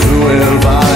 cruel violencia.